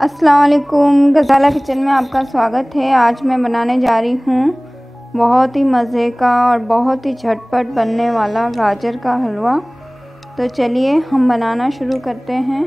अस्सलाम वालेकुम गज़ाला किचन में आपका स्वागत है। आज मैं बनाने जा रही हूँ बहुत ही मज़े का और बहुत ही झटपट बनने वाला गाजर का हलवा। तो चलिए हम बनाना शुरू करते हैं।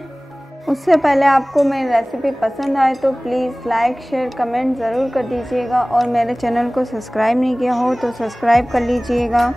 उससे पहले आपको मेरी रेसिपी पसंद आए तो प्लीज़ लाइक शेयर कमेंट ज़रूर कर दीजिएगा और मेरे चैनल को सब्सक्राइब नहीं किया हो तो सब्सक्राइब कर लीजिएगा।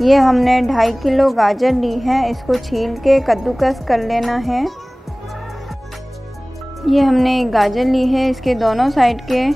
ये हमने ढाई किलो गाजर ली है। इसको छील के कद्दूकस कर लेना है। ये हमने गाजर ली है, इसके दोनों साइड के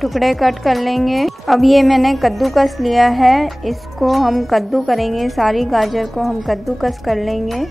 टुकड़े कट कर लेंगे। अब ये मैंने कद्दूकस लिया है, इसको हम कद्दू करेंगे, सारी गाजर को हम कद्दूकस कर लेंगे।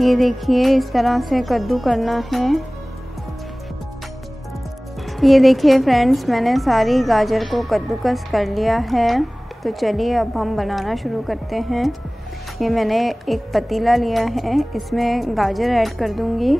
ये देखिए, इस तरह से कद्दू करना है। ये देखिए फ्रेंड्स मैंने सारी गाजर को कद्दूकस कर लिया है। तो चलिए, अब हम बनाना शुरू करते हैं। ये मैंने एक पतीला लिया है, इसमें गाजर ऐड कर दूँगी।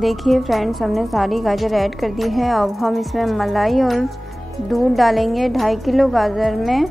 देखिए फ्रेंड्स हमने सारी गाजर ऐड कर दी है। अब हम इसमें मलाई और दूध डालेंगे। ढाई किलो गाजर में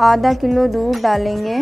आधा किलो दूध डालेंगे।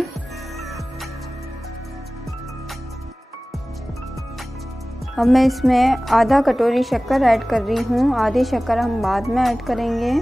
अब मैं इसमें आधा कटोरी शक्कर ऐड कर रही हूँ। आधी शक्कर हम बाद में ऐड करेंगे।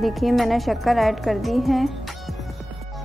देखिए, मैंने शक्कर ऐड कर दी है।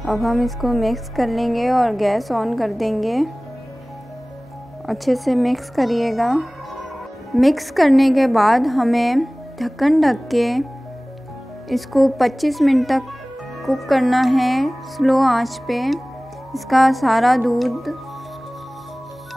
अब हम इसको मिक्स कर लेंगे और गैस ऑन कर देंगे। अच्छे से मिक्स करिएगा। मिक्स करने के बाद हमें ढक्कन ढक के इसको 25 मिनट तक कुक करना है स्लो आँच पे। इसका सारा दूध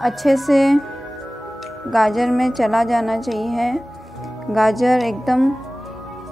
अच्छे से गाजर में चला जाना चाहिए। गाजर एकदम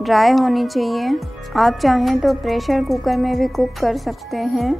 ड्राई होनी चाहिए। आप चाहें तो प्रेशर कुकर में भी कुक कर सकते हैं।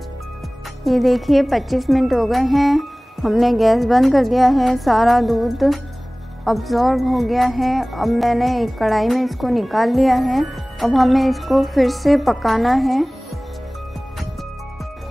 ये देखिए 25 मिनट हो गए हैं। हमने गैस बंद कर दिया है, सारा दूध अब्जॉर्ब हो गया है। अब मैंने एक कढ़ाई में इसको निकाल लिया है। अब हमें इसको फिर से पकाना है।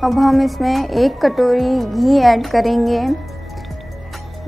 अब हम इसमें एक कटोरी घी ऐड करेंगे।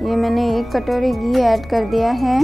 ये मैंने एक कटोरी घी ऐड कर दिया है।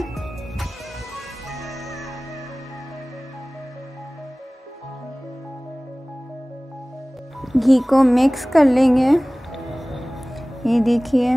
घी को मिक्स कर लेंगे। ये देखिए,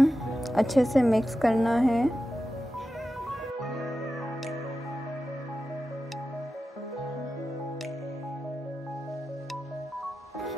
अच्छे से मिक्स करना है।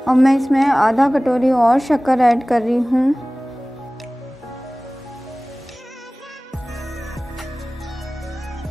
और मैं इसमें आधा कटोरी और शक्कर ऐड कर रही हूँ।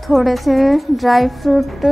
थोड़े से ड्राई फ्रूट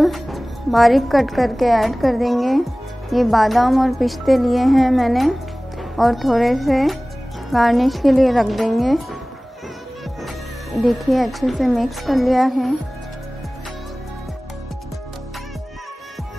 बारीक कट करके ऐड कर देंगे। ये बादाम और पिस्ते लिए हैं मैंने, और थोड़े से गार्निश के लिए रख देंगे। देखिए, अच्छे से मिक्स कर लिया है।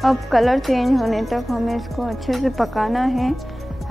अब कलर चेंज होने तक हमें इसको अच्छे से पकाना है।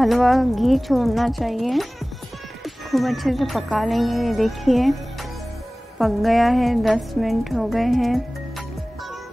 हलवा, घी छोड़ना चाहिए। खूब अच्छे से पका लेंगे। ये देखिए, पक गया है। दस मिनट हो गए हैं।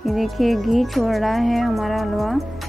ये देखिए, घी छोड़ रहा है हमारा हलवा।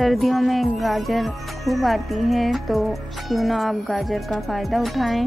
सर्दियों में गाजर खूब आती है तो क्यों ना आप गाजर का फ़ायदा उठाएँ।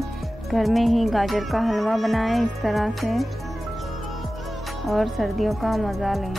घर में ही गाजर का हलवा बनाएँ इस तरह से, और सर्दियों का मज़ा लें।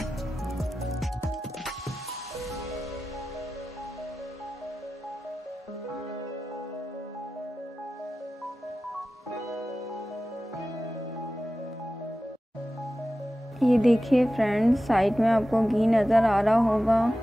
ये देखिए फ्रेंड्स, साइड में आपको घी नज़र आ रहा होगा।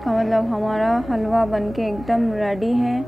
इसका मतलब हमारा हलवा बनके एकदम रेडी है।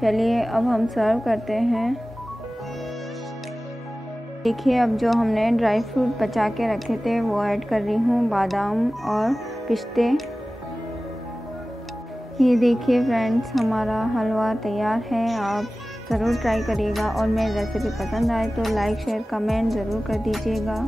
चलिए, अब हम सर्व करते हैं। देखिए, अब जो हमने ड्राई फ्रूट बचा के रखे थे, वो ऐड कर रही हूँ, बादाम और पिस्ते। ये देखिए फ्रेंड्स हमारा हलवा तैयार है। आप ज़रूर ट्राई करिएगा और मेरी रेसिपी पसंद आए तो लाइक शेयर कमेंट ज़रूर कर दीजिएगा।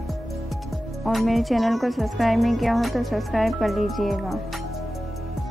और मेरे चैनल को सब्सक्राइब नहीं किया हो तो सब्सक्राइब कर लीजिएगा।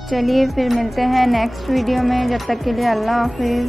चलिए फिर मिलते हैं नेक्स्ट वीडियो में। जब तक के लिए अल्लाह हाफिज़।